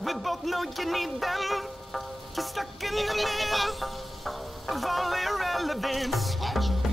we both know you need them. You're stuck in the middle of all irrelevance.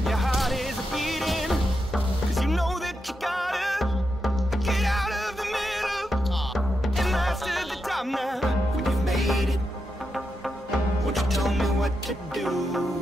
Your heart is beating, cause you know that you gotta get out of the middle and to the top now. When you've made it, won't you tell me what to do?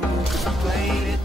Cause I'm playing it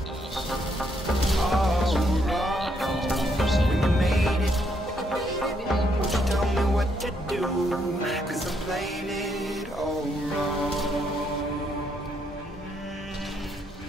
all Cause it all wrong.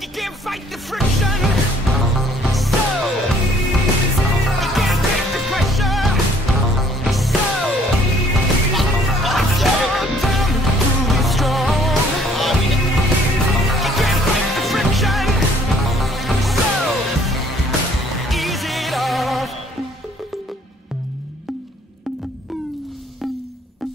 You can't fight the friction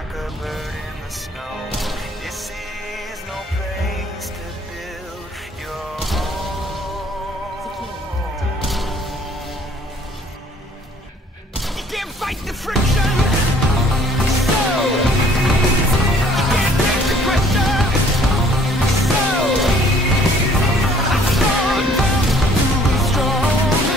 like a bird in the snow. This is no place to be.